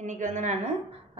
இன்றைக்கி வந்து நான்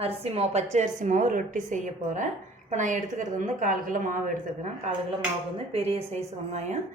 அரிசி மாவு பச்சை அரிசி மாவு ரொட்டி செய்ய போகிறேன் இப்போ நான் எடுத்துக்கிறது வந்து கால் கிலோ மாவு எடுத்துக்கிறேன். கால் கிலோ மாவுக்கு வந்து பெரிய சைஸ் வெங்காயம்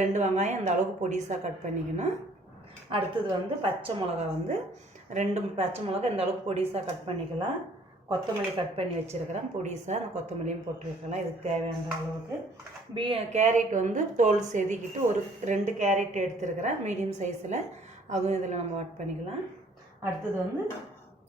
ரெண்டு வெங்காயம் அந்த அளவுக்கு பொடிசாக கட் பண்ணிக்கணும். அடுத்தது வந்து பச்சை மிளகா வந்து ரெண்டு பச்சை மிளகா இந்த அளவுக்கு பொடிசாக கட் பண்ணிக்கலாம். கொத்தமல்லி கட் பண்ணி வச்சுருக்கிறேன். பொடிசாக அந்த கொத்தமல்லியும் போட்டு வைக்கலாம் இதுக்கு தேவையான அளவுக்கு. பீ கேரட் வந்து தோல் செதுக்கிட்டு ஒரு ரெண்டு கேரட் எடுத்துருக்கிறேன். மீடியம் சைஸில் அதுவும் இதில் நம்ம ஆட் பண்ணிக்கலாம். அடுத்தது வந்து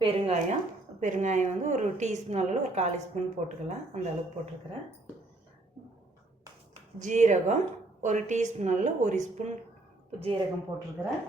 பெருங்காயம். பெருங்காயம் வந்து ஒரு டீஸ்பூன் அளவில் ஒரு காலி ஸ்பூன் போட்டுக்கலாம். அந்த அளவுக்கு போட்டிருக்கிறேன். ஜீரகம் ஒரு டீஸ்பூன் அளவில் ஒரு ஸ்பூன் ஜீரகம் போட்டிருக்கிறேன்.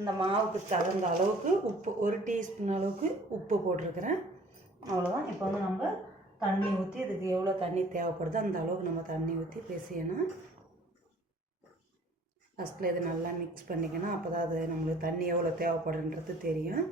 இந்த மாவுக்கு தகுந்த அளவுக்கு உப்பு ஒரு டீஸ்பூன் அளவுக்கு உப்பு போட்டிருக்கிறேன். அவ்வளோதான் இப்போ வந்து நம்ம தண்ணி ஊற்றி இதுக்கு எவ்வளோ தண்ணி தேவைப்படுதோ அந்த அளவுக்கு நம்ம தண்ணி ஊற்றி பேசியணும். ஃபஸ்ட்டில் இது நல்லா மிக்ஸ் பண்ணிக்கணும். அப்போ தான் அது நம்மளுக்கு தண்ணி எவ்வளோ தேவைப்படுன்றது தெரியும்.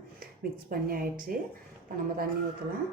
மிக்ஸ் பண்ணி ஆயிடுச்சு. இப்போ நம்ம தண்ணி ஊற்றலாம்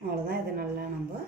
அவ்வளோதான் இது நல்லா நம்ம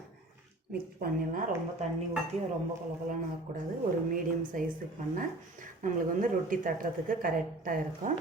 மிக்ஸ் பண்ணிடலாம். ரொம்ப தண்ணி ஊற்றி ரொம்ப கொல ஆகக்கூடாது. ஒரு மீடியம் சைஸுக்கு பண்ணால் நம்மளுக்கு வந்து ரொட்டி தட்டுறதுக்கு கரெக்டாக இருக்கும்.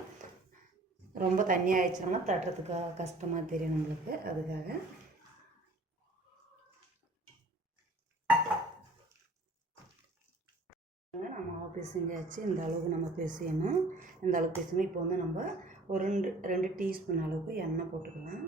ரொம்ப தண்ணி ஆயிடுச்சுன்னா தட்டுறதுக்கு கஷ்டமாக தெரியும் நம்மளுக்கு. அதுக்காக நம்ம மாவு பிசைஞ்சாச்சு. இந்த அளவுக்கு நம்ம பிசையணும். இந்த அளவுக்கு பிசையணும் இப்போ வந்து நம்ம ஒரு ரெண்டு ரெண்டு டீஸ்பூன் அளவுக்கு எண்ணெய் போட்டுக்கலாம்.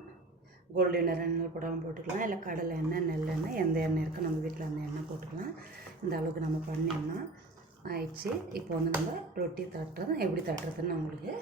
கோல்டு எண்ணெய் எண்ணெய் போட்டாலும் போட்டுக்கலாம். இல்லை கடலை எண்ணெய் நெல்லெண்ணெய் எந்த எண்ணெய் இருக்கோ நம்ம வீட்டில் அந்த எண்ணெய் போட்டுக்கலாம். இந்த அளவுக்கு நம்ம பண்ணிடணும் ஆயிடுச்சு. இப்போ வந்து நம்ம ரொட்டி தட்டுறது எப்படி தட்டுறதுன்னு நம்மளுக்கு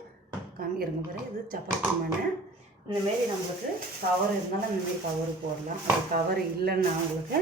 காமிக்கிறங்க பிறகு இது சப்பாத்தி மண். இந்தமாரி நம்மளுக்கு கவர் இருந்தாலும் இந்தமாரி கவர் போடலாம். அது கவர் இல்லைன்னா அவங்களுக்கு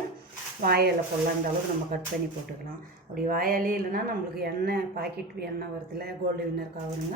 வாயில் போடலாம். இந்த அளவுக்கு நம்ம கட் பண்ணி போட்டுக்கலாம். அப்படி வாயாலே இல்லைன்னா நம்மளுக்கு எண்ணெய் பாக்கெட் எண்ணெய் வருதுல கோல்டு வின்னர் கவருங்க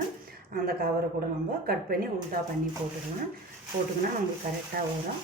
அந்த கவரை கூட நம்ம கட் பண்ணி உல்டா பண்ணி போட்டுக்கலாம். போட்டுக்கினா நம்மளுக்கு கரெக்டாக வரும்.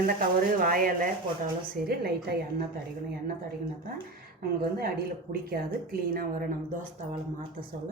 எந்த கவரு வாயால் போட்டாலும் சரி லைட்டாக எண்ணெய் தடிக்கணும் எண்ணெய் தடிக்கினா தான் நமக்கு வந்து அடியில் பிடிக்காது. க்ளீனாக வர நம்ம தோசை தவாவில் மாற்ற சொல்ல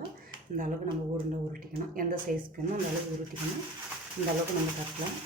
இந்த அளவுக்கு நம்ம உருண்டை உருட்டிக்கணும். எந்த சைஸ்க்குன்னு அந்த அளவுக்கு உருட்டிக்கணும். இந்த அளவுக்கு நம்ம கட்டலாம்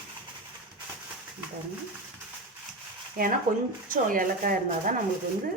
பாருங்கள் ஏன்னா கொஞ்சம் இலக்காக இருந்தால் தான் நம்மளுக்கு வந்து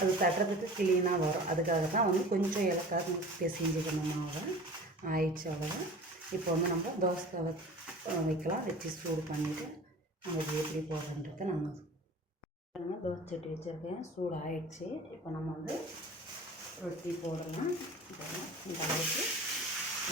அது தட்டுறதுக்கு க்ளீனாக வரும். அதுக்காக தான் வந்து கொஞ்சம் இலக்காக பிசைஞ்சுக்கணும். மாவை ஆயிடுச்சு அவ்வளோ இப்போ வந்து நம்ம தோசை வைக்கலாம். வச்சு சூடு பண்ணிவிட்டு நம்ம இது எப்படி போடுறன்றதை நம்ம தோசை சட்டி வச்சுருக்கேன். சூடு ஆயிடுச்சு. இப்போ நம்ம வந்து ரொட்டி போடலாம் இந்த அளவுக்கு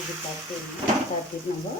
இது தட்டு தட்டிட்டு நம்ம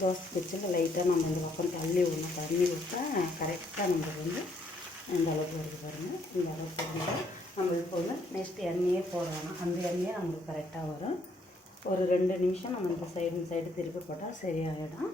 தோசை பிடிச்சில் லைட்டாக நம்ம இந்த பக்கம் தள்ளி விடணும். தண்ணி விட்டா கரெக்டாக நம்மளுக்கு வந்து இந்த அளவுக்கு வருது பாருங்கள் இந்த அளவுக்கு வரும்போது நம்ம இப்போ வந்து நெக்ஸ்ட் எண்ணெயே போடணும் அந்த எண்ணெயே நம்மளுக்கு கரெக்டாக வரும். ஒரு ரெண்டு நிமிஷம் நம்ம இந்த சைடு இந்த சைடு திருப்பி போட்டால் சரியாகிடும்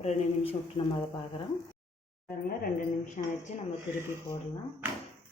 ரெண்டு நிமிஷம் விட்டு நம்ம அதை பார்க்குறோம். பாருங்கள் ரெண்டு நிமிஷம் ஆயிடுச்சு. நம்ம திருப்பி போடலாம்.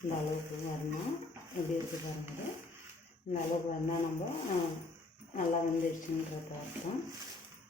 இந்த அளவுக்கு வரணும். எப்படி இருக்குது பாருங்கள் இந்த அளவுக்கு வந்தால் நம்ம அஹ், அர்த்தம்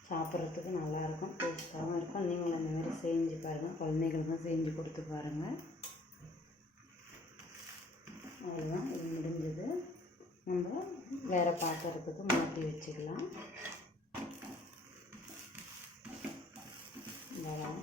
சாப்பிட்றதுக்கு நல்லாயிருக்கும் டேஸ்ட்டாகவும் இருக்கும். நீங்களும் அந்த மாதிரி செஞ்சு பாருங்கள் குழந்தைகளுக்கும் செஞ்சு கொடுத்து பாருங்கள் அவ்வளோதான் இது முடிஞ்சது. நம்ம வேறு பாத்திரத்துக்கு மாற்றி வச்சுக்கலாம்.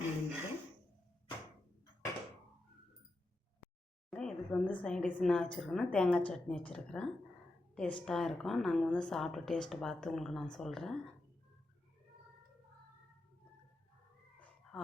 முடிஞ்சது. இதுக்கு வந்து சைடிஷ் நான் வச்சுருக்கேன்னா தேங்காய் சட்னி வச்சுருக்கிறேன். டேஸ்ட்டாக இருக்கும். நாங்கள் வந்து சாப்பிட்டு டேஸ்ட்டு பார்த்து உங்களுக்கு நான் சொல்கிறேன்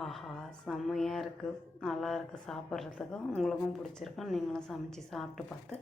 ஆஹா செம்மையாக இருக்குது நல்லா இருக்குது சாப்பிட்றதுக்கும் உங்களுக்கும் பிடிச்சிருக்கும். நீங்களும் சமைச்சு சாப்பிட்டு பார்த்து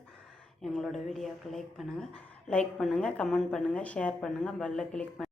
எங்களோட வீடியோவுக்கு லைக் பண்ணுங்கள் லைக் பண்ணுங்கள் கமெண்ட் பண்ணுங்கள் ஷேர் பண்ணுங்கள் பெல்லை கிளிக் பண்ணுங்கள்